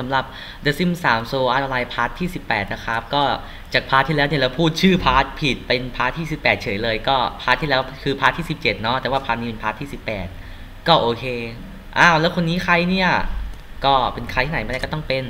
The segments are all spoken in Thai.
สำหรับ The Sims 3 Soul Art Online พาร์ทที่ 18 นะครับ ก็จากพาร์ทที่แล้วเนี่ยเราพูดชื่อพาร์ทผิดเป็นพาร์ทที่ 18 เฉยเลย ก็พาร์ทที่แล้วคือพาร์ทที่ 17 เนาะแต่ว่าพาร์ทนี้เป็นพาร์ทที่ 18 ก็โอเค อ้าว แล้วคนนี้ใครเนี่ย ก็เป็นใครที่ไหนไม่ได้ก็ต้องเป็น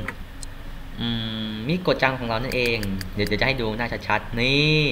อืมมิโกะจังของเรานั่นเอง เดี๋ยวจะให้ดูหน้าชัดๆ นี่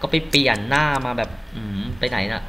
ก็ไปเปลี่ยนหน้ามาแบบอืมไปไหนน่ะ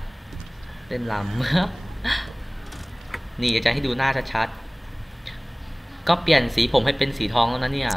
เล่นลำนี่จะให้ดูหน้าชัดๆ ก็เปลี่ยนสีผมให้เป็นสีทองแล้วนะเนี่ย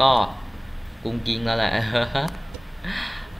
ก็กุ้งกิ้งแล้วแหละ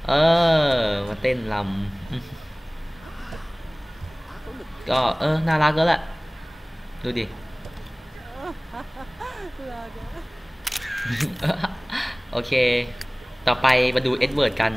เออ มาเต้นลำ ก็เออ น่ารักแล้วแหละ ดูดิ โอเค ต่อไปมาดูเอ็ดเวิร์ดกัน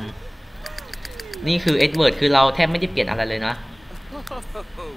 นี่คือเอ็ดเวิร์ดคือเราแทบไม่ได้เปลี่ยนอะไรเลยนะ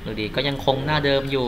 ดูดิ ก็ยังคงหน้าเดิมอยู่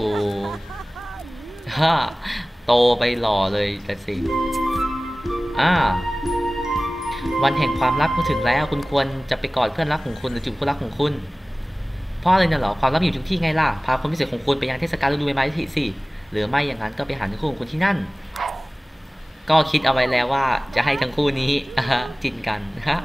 ฮ่า โตไปหล่อเลยแต่สิอ่าวันแห่งความรักมาถึงแล้ว คุณควรจะไปกอดเพื่อนรักของคุณหรือจูบคู่รักของคุณเพราะอะไรเนี่ยหรอความรักอยู่ทุกที่ไงล่ะพาคนพิเศษของคุณไปยังเทศกาลฤดูใบไม้ที่สิหรือไม่อย่างนั้นก็ไปหาคู่ของคุณที่นั่น ก็คิดเอาไว้แล้วว่าจะให้ทั้งคู่นี้จินกันฮะ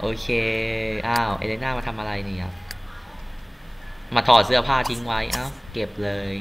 โอเคอ้าวเอเลน่ามาทำอะไรนี่ยมาถอดเสื้อผ้าทิ้งไว้เอ้าเก็บเลย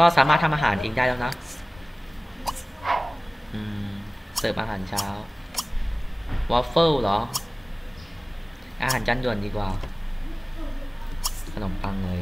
ก็สามารถทำอาหารเองได้แล้วนะอืมเสิร์ฟอาหารเช้าวอฟเฟิลเหรอ อาหารจานด่วนดีกว่า ขนมปังเลย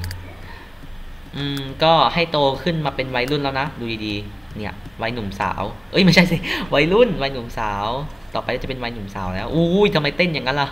อืม ก็ให้โตขึ้นมาเป็นวัยรุ่นแล้วนะ ดูดีๆ เนี่ย วัยหนุ่มสาว เอ้ย ไม่ใช่สิ วัยรุ่น วัยหนุ่มสาว ต่อไปจะเป็นวัยหนุ่มสาวแล้ว อุ้ยทำไมเต้นอย่างนั้นล่ะ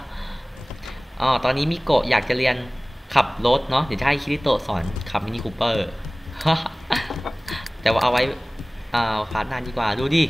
อ๋อ ตอนนี้มิโกะอยากจะเรียนขับรถเนาะ เดี๋ยวจะให้คิริโตะสอนขับมินิคูเปอร์ แต่ว่าเอาไว้อ่าพาร์ทหนานดีกว่า ดูดิ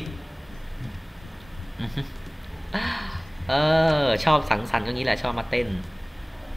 เออ ชอบสังสรรค์ตรงนี้แหละชอบมาเต้น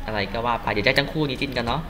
อะไรก็ว่าไปเดี๋ยวจะจังคู่นี้จิ้นกันเนาะ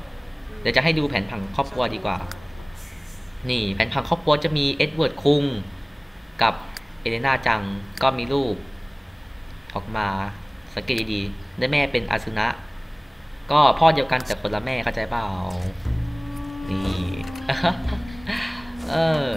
เดี๋ยวจะให้ดูแผนผังครอบครัวดีกว่า นี่แผนผังครอบครัวจะมีเอ็ดเวิร์ดคุงกับเอเลนาจังก็มีลูก ออกมาสังเกตดีๆได้แม่เป็นอาซึนะ ก็พ่อเดียวกันแต่คนละแม่เข้าใจเปล่า นี่ เออ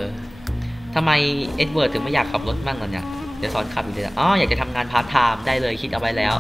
ทำไมเอ็ดเวิร์ดถึงไม่อยากขับรถบ้างล่ะเนี่ยเดี๋ยวสอนขับอีกเลยอ๋ออยากจะทำงานพาร์ทไทม์ได้เลยคิดเอาไว้แล้ว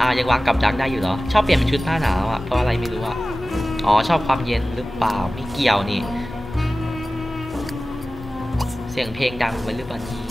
อ่ายังวางกับดักได้อยู่เหรอ ชอบเปลี่ยนเป็นชุดหน้าหนาวอะเพราะอะไรไม่รู้อะอ๋อชอบความเย็นหรือเปล่าไม่เกี่ยวนี่ เสียงเพลงดังไปหรือเปล่านี่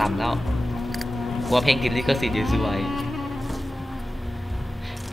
ต่ำแล้วกลัวเพลงติดลิขสิทธิ์เดี๋ยวย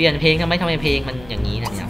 ลี่ยนเพลงทำไมทำไมเพลงมันอย่างนี้นะเนี่ย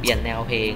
เปลี่ยนแนวเพลง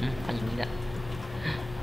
อืมเออย่างนี้แหละ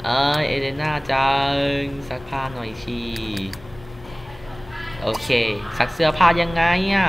เออเอเลน่าจังซักผ้าหน่อยชีโอเคซักเสื้อผ้ายังไงอะ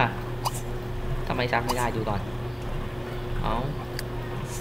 ทำไมซักไม่ได้ดูก่อน เอา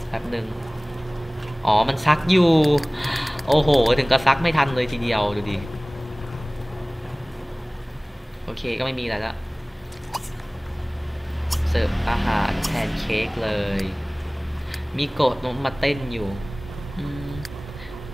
แป๊บหนึ่งอ๋อ มันซักอยู่ โอ้โห ถึงก็ซักไม่ทันเลยทีเดียวดูดิ โอเค ก็ไม่มีอะไรละเสิร์ฟอาหารแทนเค้กเลย มีโกดลงมาเต้นอยู่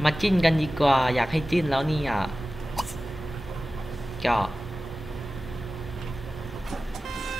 มาจิ้นกันดีกว่า อยากให้จิ้นแล้วนี่อะก็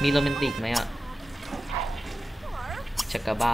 มีโรแมนติกไหมอะชักกะบ้า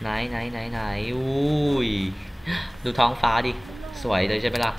ไหนไหนไหนไหนอุ้ย ดูท้องฟ้าดิ สวยเลยใช่ไหมล่ะ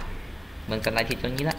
เหมือนกันไรทิศตรงนี้ละ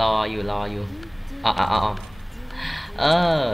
รออยู่รออยู่อ๋ออ๋อเออ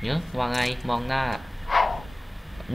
เนี่ยว่าไงมองหน้า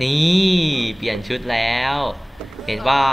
นี่เปลี่ยนชุดแล้ว เห็นว่า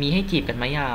มีให้จีบกันไหมอะ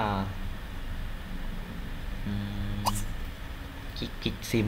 กิกกิกซิม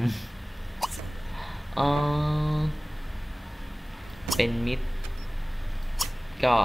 เออเป็นมิดก็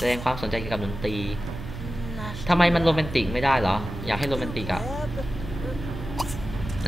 แสดงความสนใจเกี่ยวกับดนตรีทำไมมันโรแมนติกไม่ได้เหรอ อยากให้โรแมนติกอะ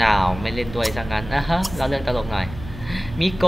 อ้าวไม่เล่นด้วยซะงั้นนะฮะเราเลือกตลกหน่อยมิโก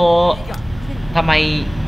ทำไม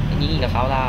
อย่างนี้กับเขาล่ะ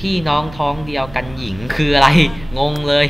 พี่น้องท้องเดียวกันหญิงคืออะไร งงเลย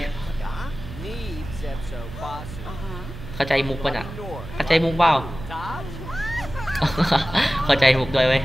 เข้าใจมุกป่ะน่ะ เข้าใจมุกเปล่า เข้าใจมุกด้วยเว้ย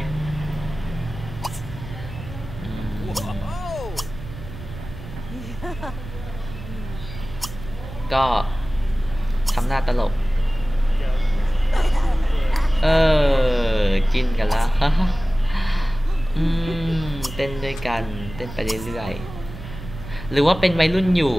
ก็ทำหน้าตลก เออ จิ้นกันละอืม เต้นด้วยกัน เต้นไปเรื่อยๆ หรือว่าเป็นวัยรุ่นอยู่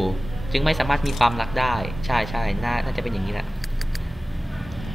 จึงไม่สามารถมีความรักได้ ใช่ใช่น่าน่าจะเป็นอย่างนี้แหละ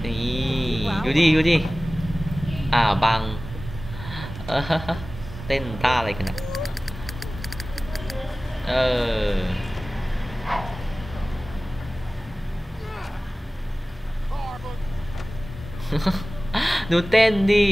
นี่ดูดิดูดิ อ่าบัง เออ เต้นท่าอะไรกันนะเออ ดูเต้นดิ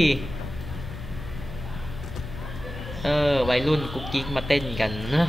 เออ วัยรุ่นกุ๊กกิ๊กมาเต้นกันนะ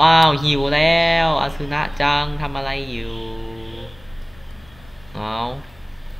ว้าว หิวแล้วอาซึนะจังทำอะไรอยู่ เอา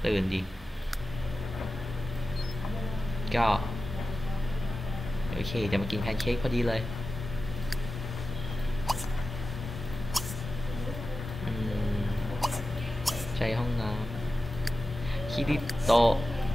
ตื่นดิ ก็ โอเค เดี๋ยวมากินแพนเค้กพอดีเลย อืมใช้ห้องน้ำ คิริโตะ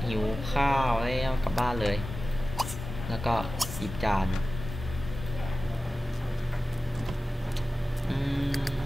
หิวข้าวแล้วกลับบ้านเลย แล้วก็หยิบจานอืม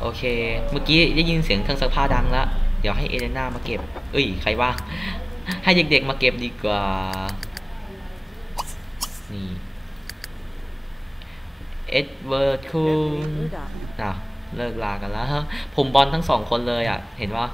โอเค เมื่อกี้ได้ยินเสียงเครื่องซักผ้าดังแล้ว เดี๋ยวให้เอเลน่ามาเก็บ เอ้ย ใครว่า ให้เด็กๆมาเก็บดีกว่า นี่ เอ็ดเวิร์ดคุณอะ เลิกลากันแล้วผมบอลทั้งสองคนเลยอะ เห็นว่า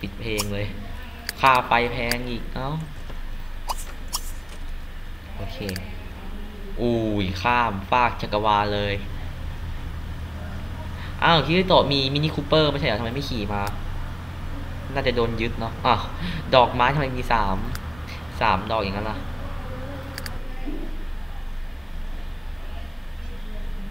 ปิดเพลงเลย ค่าไฟแพงอีก เอ้า โอเค อุ้ย ข้ามฟากจักรวาลเลย อ้าวคิริโตะมีมินิคูเปอร์ไม่ใช่เหรอทำไมไม่ขี่มา น่าจะโดนยึดเนาะ อ้าว ดอกไม้ทำไมมีสาม สามดอกอย่างนั้นล่ะ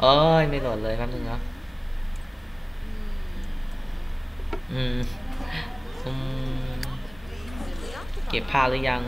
เอ้ยไม่โหลดเลยแป๊บนึงนะอืมเก็บผ้าหรือยัง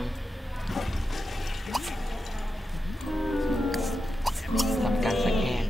ทำการสแกน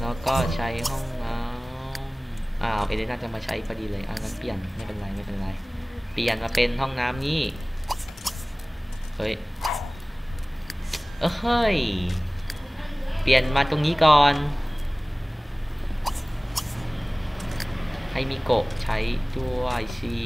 แล้วก็ใช้ห้องน้ำอ้าวเอเดน่าจะมาใช้พอดีเลยอ่างั้นเปลี่ยนไม่เป็นไรไม่เป็นไร เปลี่ยนมาเป็นห้องน้ำนี่ เฮ้ยเอ้ย เปลี่ยนมาตรงนี้ก่อน ให้มีโกะใช้ด้วยสิ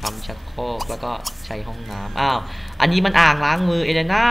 ทำชักโครกแล้วก็ใช้ห้องน้ำอ้าว อันนี้มันอ่างล้างมือเอเลน่า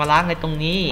มาล้างในตรงนี้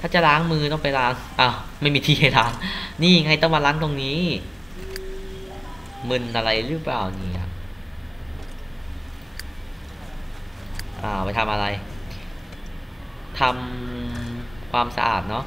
ถ้าจะล้างมือต้องไปล้างอ้าวไม่มีที่ให้ล้าง นี่ไงต้องมาล้างตรงนี้ มึนอะไรหรือเปล่าเนี่ย อ่าไปทำอะไรทำความสะอาดเนาะ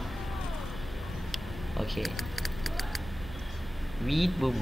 โอเควีดบุ่ม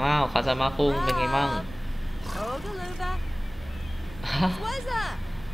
ว้าวคาซามาคุงเป็นไงมั่ง Ogaluga. Sweza.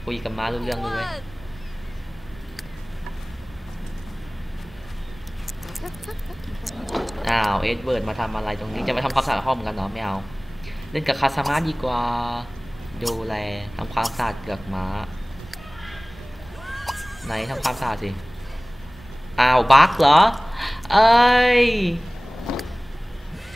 คุยกับม้ารู้เรื่องเลย What? อ้าวเอ็ดเวิร์ดมาทำอะไรตรงนี้จะมาทำความสะอาดห้องเหมือนกันเนาะไม่เอาเล่นกับคาซามาดีกว่า ดูแลทำความสะอาดเกือกม้าไหนทำความสะอาดสิ อ้าวบั๊กเหรอ เอ้ย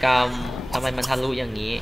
กรรมทำไมมันทะลุอย่างนี้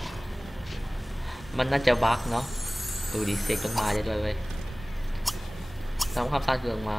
มันน่าจะบั๊กเนาะ ดูดิเสกต้นไม้ได้ด้วยเว้ยทำความสะอาดเกือกม้า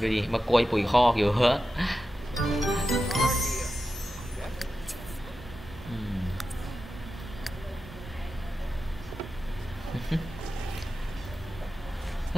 ดูดิมาโกยปุ๋ยคอกอยู่เฮ้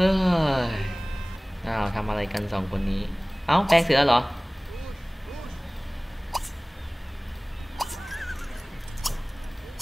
เฮ้ยอ้าวทำอะไรกันสองคนนี้ เอ้า แปลงเสือเหรอ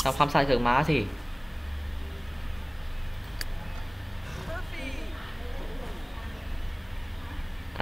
ทำความสะอาดเกือกม้าสิ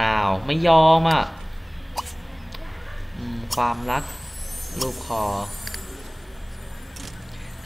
อ้าว ไม่ยอมอะอความรัก รูปคอ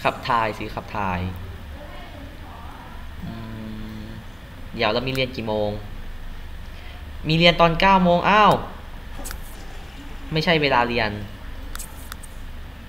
ขับถ่ายสิขับถ่าย เดี๋ยวเรามีเรียนกี่โมง มีเรียนตอนเก้าโมงอ้าว ไม่ใช่เวลาเรียน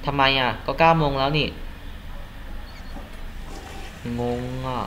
ทำไมอะ ก็เก้าโมงแล้วนี่ งงอะ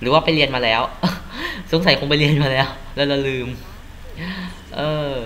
หรือว่าไปเรียนมาแล้ว สงสัยคงไปเรียนมาแล้ว แล้วเราลืม เออ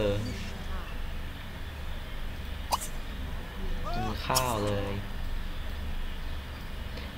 กินข้าวเลย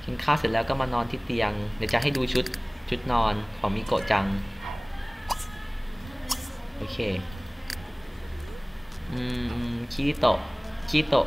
กินข้าวเสร็จแล้วก็มานอนที่เตียง เดี๋ยวจะให้ดูชุด ชุดนอนของมิโกะจัง โอเค อืมคิริโตะคิริโตะ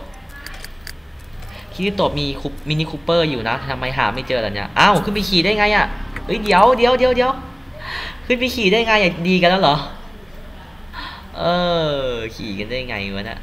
คิริโตะมีคูปมินิคูเปอร์อยู่นะทำไมหาไม่เจอล่ะเนี่ย อ้าว ขึ้นไปขี่ได้ไงอะ่ะเฮ้ย เดี๋ยวเดี๋ยวเดี๋ยวเดี๋ยวขึ้นไปขี่ได้ไงอะดีกันแล้วเหรอ เออ ขี่กันได้ไงวะเนะ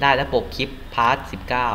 ได้แล้วปกคลิปพาร์ทสิบเก้า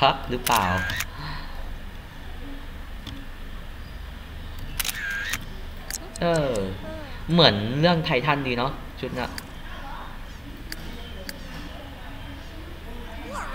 ฮะหรือเปล่า เออ เหมือนเรื่องไททันดีเนาะชุดน่ะ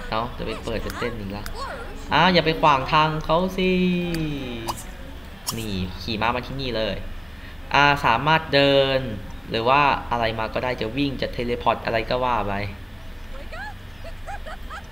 เอาจะไปเปิดเป็นเต้นอีกล้วอ้าวอย่าไปขวางทางเขาสิ นี่ขี่ม้ามาที่นี่เลย อ่าสามารถเดิน หรือว่าอะไรมาก็ได้จะวิ่งจะเทเลพอร์ตอะไรก็ว่าไป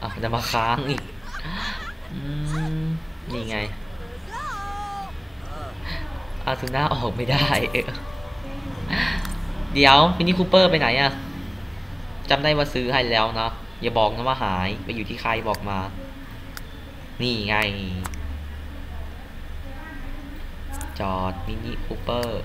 อะจะมาค้างอีกอืมนี่ไง อาซูน่าออกไม่ได้ เดี๋ยวมินิคูเปอร์ไปไหนอะจำได้ว่าซื้อให้แล้วเนาะอย่าบอกนะว่าหาย ไปอยู่ที่ใครบอกมา นี่ไง จอดมินิคูเปอร์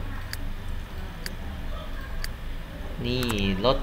นี่รถ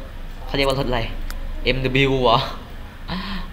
เขาเรียกว่ารถอะไร MW เหรอ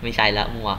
ไม่ใช่ละมัว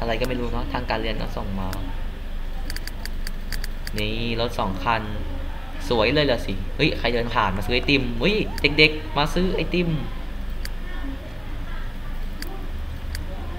อะไรก็ไม่รู้เนาะทางการเรียนก็ส่งมา นี่ รถสองคัน สวยเลยละสิ เฮ้ย ใครเดินผ่านมาซื้อไอติม เฮ้ย เด็กๆ มาซื้อไอติม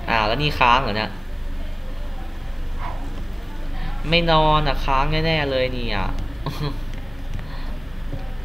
อ่า แล้วนี่ค้างเหรอเนี่ย ไม่นอนอะค้างแน่ๆเลยนี่อะ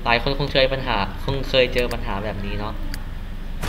หลายคนคงเคยปัญหา คงเคยเจอปัญหาแบบนี้เนาะ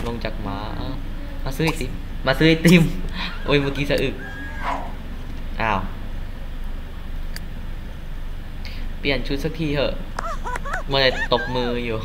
ลงจากมา้ามาซื้อไอติม มาซื้อไอติม โอ้ยเมื่อกี้สะอึก อ้าว เปลี่ยนชุดสักทีเถอะเมื่อตบมืออยู่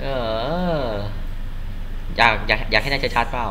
เออ อยากอยากอยากให้นายชัดๆเปล่า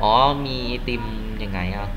อ๋อ มีไอติมยังไงอะ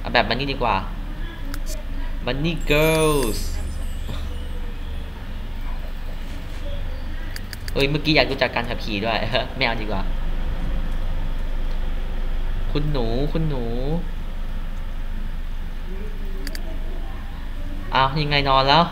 เอาแบบบันนี่ดีกว่าบันนี่ girls เฮ้ย เมื่อกี้อยากรู้จักการขับขี่ด้วย ไม่เอาดีกว่า คุณหนูคุณหนูอ้าวยังไงนอนแล้ว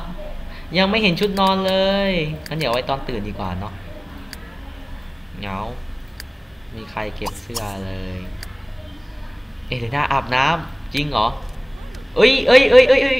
ยังไม่เห็นชุดนอนเลยงั้นเดี๋ยวไว้ตอนตื่นดีกว่าเนาะเหงา มีใครเก็บเสื้อเลย เอเลน่าอาบน้ำจริงเหรอเอ้ยเอ้ยเอ้ยเอ้ยเอ้ย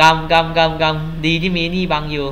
กำกำกำกำดีที่มีนี่บังอยู่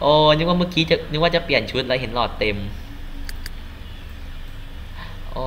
โอ้นึกว่าเมื่อกี้จะนึกว่าจะเปลี่ยนชุดแล้วเห็นหลอดเต็ม โอ้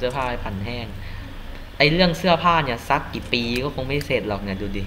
เสื้อผ้าไปผันแห้ง ไอเรื่องเสื้อผ้าเนี่ยซักกี่ปีก็คงไม่เสร็จหรอกเนี่ยดูดิ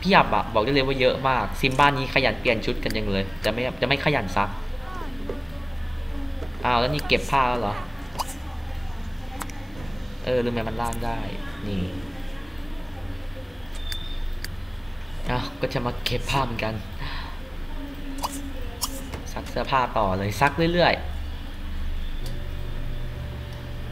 พี่อับอะบอกได้เลยว่าเยอะมาก ซิมบ้านนี้ขยันเปลี่ยนชุดกันยังเลย จะไม่จะไม่ขยันซักอ้าวแล้วนี่เก็บผ้าแล้วเหรอ เออลืมไปมันล่างได้ นี่อ้าวก็จะมาเก็บผ้าเหมือนกัน ซักเสื้อผ้าต่อเลยซักเรื่อยๆ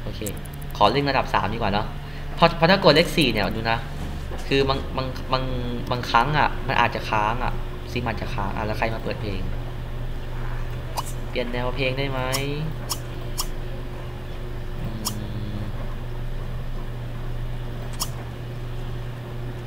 โอ เค ขอเล่นระดับสามดีกว่าเนาะพราะเพราะถ้ากดเลขสี่เนี่ยดูนะ คือบางบางบางบางครั้งอะ มันอาจจะค้างอะซิมอาจะค้างอะแล้วใครมาเปิดเพลง เปลี่ยนแนวเพลงได้ไหมอืม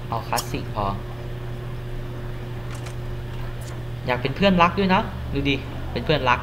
เอาคลาสสิกพอ อยากเป็นเพื่อนรักด้วยนะ ดูดิ เป็นเพื่อนรัก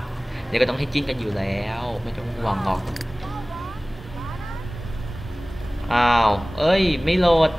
เดี๋ยวก็ต้องให้จิ้นกันอยู่แล้ว ไม่ต้องห่วงหรอก อ้าว เอ้ย ไม่โหลด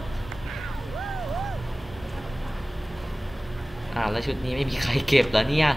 อ้าว แล้วชุดนี้ไม่มีใครเก็บแล้วเนี่ย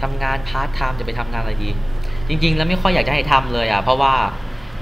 ทำงานพาร์ทไทม์จะไปทำงานอะไรดี จริง ๆ แล้วไม่ค่อยอยากจะให้ทำเลยอะ เพราะว่า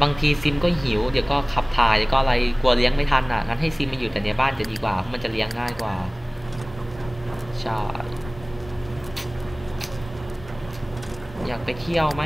บางทีซิมก็หิว เดี๋ยวก็ขับถ่ายเดี๋ยวก็อะไรกลัวเลี้ยงไม่ทันอะ งั้นให้ซิมมาอยู่แต่ในบ้านจะดีกว่าเพราะมันจะเลี้ยงง่ายกว่า ใช่อยากไปเที่ยวไหม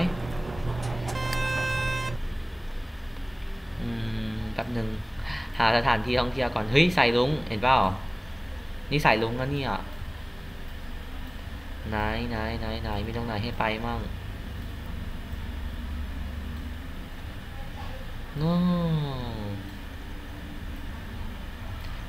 อืมแป๊บหนึ่งหาสถานที่ท่องเที่ยวก่อน เฮ้ยใส่ลุงเห็นเปล่า นี่ใสายลุงนะเนี่ยไหนไหนไหนไหนมีตรงไหนให้ไปมั่งง้อ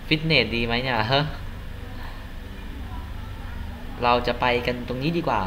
ฟิตเนสดีไหมเนี่ยเฮ้ เราจะไปกันตรงนี้ดีกว่า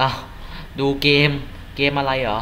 อ้าวดูเกม เกมอะไรเหรอ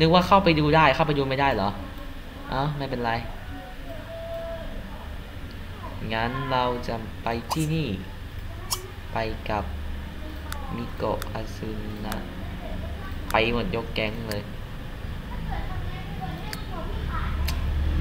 นึกว่าเข้าไปดูได้ เข้าไปดูไม่ได้เหรอ เอ้าไม่เป็นไร งั้นเราจะไปที่นี่ ไปกับมิโกะอาซึนะ ไปหมดยกแก๊งเลย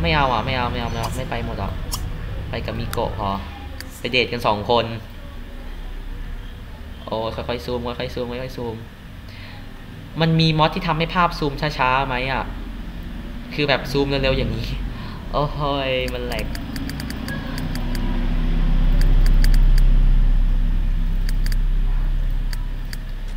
ไม่เอาอะ ไม่เอา ไม่เอา ไม่เอา ไม่ไปหมดหรอก ไปกับมิโกะพอ ไปเดทกันสองคน โอ้ค่อยๆซูมค่อยๆซูมค่อยๆซูม มันมีมอดที่ทำให้ภาพซูมช้าๆไหมอะ คือแบบซูมเร็วๆอย่างนี้ โอ้โหยมันแหลก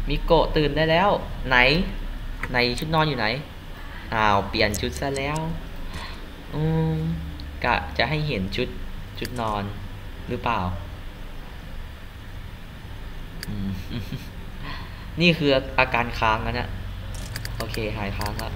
มิโกะตื่นได้แล้ว ไหนไหนชุดนอนอยู่ไหน อ้าว เปลี่ยนชุดซะแล้ว อืมกะจะให้เห็นชุดชุดนอน หรือเปล่าอนี่คืออาการค้างแล้วนะโอเค หายค้างแล้ว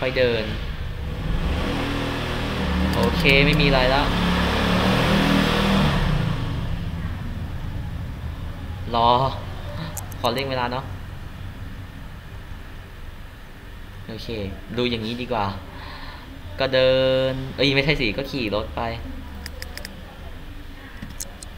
ค่อยๆเดิน โอเคไม่มีอะไรแล้ว รอ ขอเร่งเวลาเนาะ โอเค ดูอย่างนี้ดีกว่า ก็เดิน เอ้ยไม่ใช่สิก็ขี่รถไป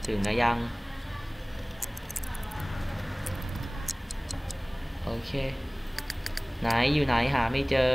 ถึงนะยัง โอเค ไหนอยู่ไหนหาไม่เจอ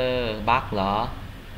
บั๊กเหรอ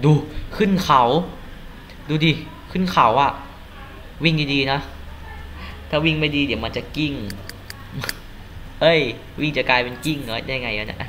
ดูขึ้นเขา ดูดิ ขึ้นเขาอะวิ่งดีๆนะ ถ้าวิ่งไม่ดีเดี๋ยวมันจะกิ้ง เอ้ย วิ่งจะกลายเป็นกิ้งเหรอได้ไงอะเนี่ย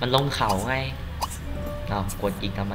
มันลงเขาไงเอากดอีกทำไม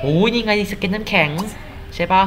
โอ้ยนี่ไงสเก็ตน้ำแข็ง ใช่ปะ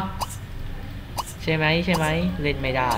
ใช่ไหมใช่ไหมเล่นไม่ได้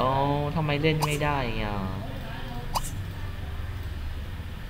อ๋อทำไมเล่นไม่ได้อะ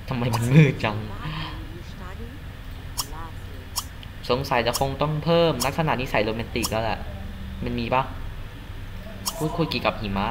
ทำไมมันมืดจัง สงสัยจะคงต้องเพิ่มลักษณะนิสัยโรแมนติกแล้วแหละ มันมีปะพูดคุยกี่กับหิมะ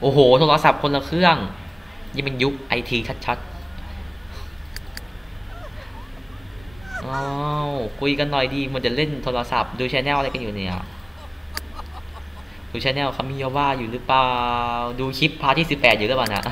โอ้โห โทรศัพท์คนละเครื่อง นี่เป็นยุคไอทีชัดๆอ้าวคุยกันหน่อยดี มันจะเล่นโทรศัพท์ดูชแนลอะไรกันอยู่เนี่ย ดูชแนลคามิยาว่าอยู่หรือเปล่า ดูคลิปพาร์ทที่สิบแปดอยู่หรือเปล่านะ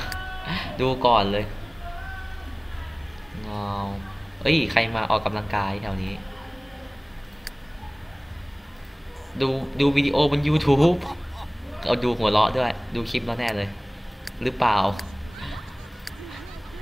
ดูก่อนเลยอ้าวเอ้ย ใครมาออกกำลังกายแถวนี้ ดูดูวิดีโอบน YouTube เอาดูหัวเราะด้วย ดูคลิปแล้วแน่เลย หรือเปล่า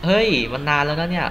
เฮ้ย มันนานแล้วนะเนี่ย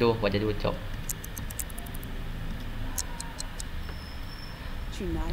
ดูกว่าจะดูจบ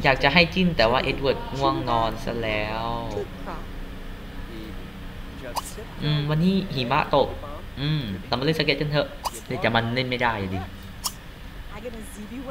อยากจะให้จิ้นแต่ว่าเอ็ดเวิร์ดง่วงนอนซะแล้ว อืม วันนี้หิมะตก อืมเรามาเล่นสเก็ตกันเถอะเดี๋ยวจะมันเล่นไม่ได้ดิ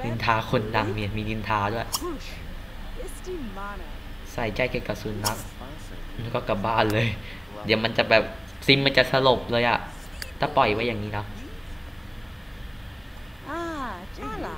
นินทาคนดังเมียมีนินทาด้วย ใส่ใจเกี่ยวกับสุนัขแล้วก็กลับบ้านเลย เดี๋ยวมันจะแบบซิมมันจะสลบเลยอะถ้าปล่อยไว้อย่างนี้นะ Ah, Jala.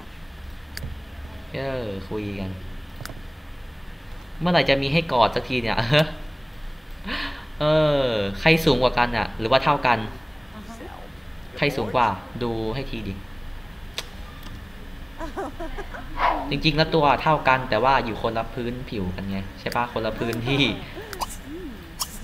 เออคุยกัน เมื่อไหร่จะมีให้กอดสักทีเนี่ยเออ ใครสูงกว่ากันอะหรือว่าเท่ากัน ใครสูงกว่า ดูให้ทีดิ จริงๆแล้วตัวเท่ากันแต่ว่าอยู่คนละพื้นผิวกันไง ใช่ปะคนละพื้นที่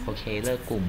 โอเคเลิกกลุ่ม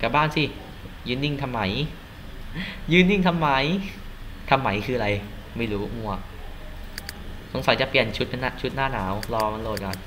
กลับบ้านสิยืนนิ่งทำไม ยืนนิ่งทำไมทำไมคืออะไร ไม่รู้มัวสงสัยจะเปลี่ยนชุดเป็นหน้าชุดหน้าหนาว รอมันโหลดก่อน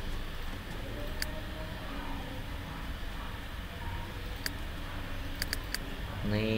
นี่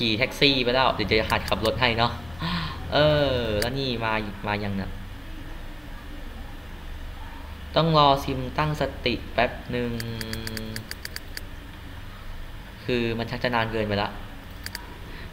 ขี่แท็กซี่ไปแล้วเดี๋ยวจะหัดขับรถให้เนาะเออ แล้วนี่มามายังเนี่ยต้องรอซิมตั้งสติแป๊บหนึ่งคือมันชักจะนานเกินไปละ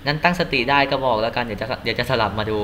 งั้นตั้งสติได้ก็บอกแล้วกันเดี๋ยวจะเดี๋ยวจะสลับมาดู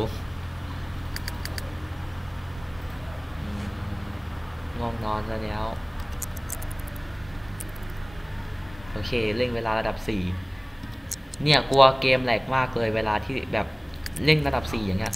ง่วงนอนแล้ว โอเคเล่นเวลาระดับสี่ เนี่ยกลัวเกมแหลกมากเลยเวลาที่แบบเล่นระดับสี่อย่างเงี้ย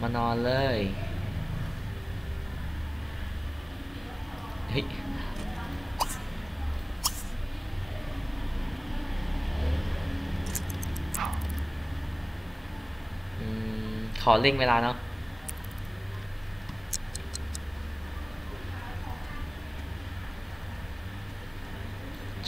มานอนเลย เฮ้ยอืมขอเร่งเวลาเนาะ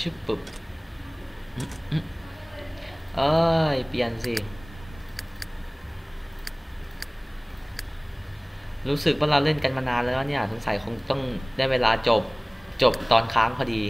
ชึบปึ๊บเอ้ย เปลี่ยนสิ รู้สึกว่าเราเล่นกันมานานแล้วเนี่ยสงสัยคงต้องได้เวลาจบ จบตอนค้างพอดี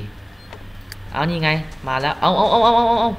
เอานี่ไง มาแล้ว เอาเอาเอาเอาเอาเอา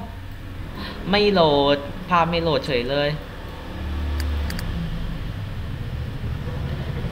ไม่โหลด ภาพไม่โหลดเฉยเลย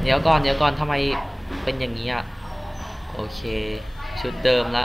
เดี๋ยวก่อน เดี๋ยวก่อนทำไมเป็นอย่างนี้อะ โอเค ชุดเดิมละ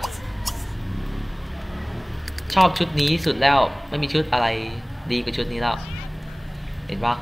ชอบชุดนี้สุดแล้ว ไม่มีชุดอะไรดีกว่าชุดนี้แล้ว เห็นปะ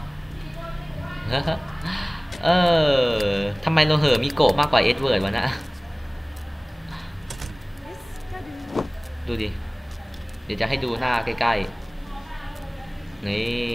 เออทำไมเราเหอมิโกะมากกว่าเอ็ดเวิร์ดวะนะ ดูดิ เดี๋ยวจะให้ดูหน้าใกล้ๆ นี่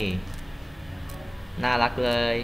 น่ารักเลย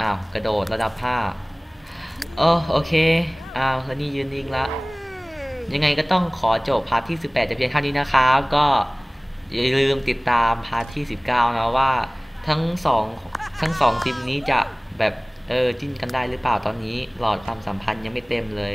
อ้าว กระโดดระดับห้าเออโอเค อ้าว แล้วนี่ยืนนิ่งละ ยังไงก็ต้องขอจบพาร์ทที่ 18แต่เพียงเท่านี้นะครับ ก็อย่าลืมติดตามพาร์ทที่ 19 นะว่าทั้งสองทั้งสองทีมนี้จะแบบเออจิ้นกันได้หรือเปล่าตอนนี้ หลอดความสัมพันธ์ยังไม่เต็มเลย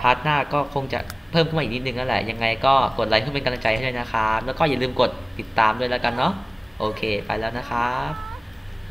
พาร์ทหน้าก็คงจะเพิ่มขึ้นมาอีกนิดนึงนั่นแหละ ยังไงก็กดไลค์เพื่อเป็นกำลังใจให้ด้วยนะครับ แล้วก็อย่าลืมกดติดตามด้วยแล้วกันเนาะโอเค ไปแล้วนะครับ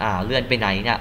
อ้าวเลื่อนไปไหนเนี่ย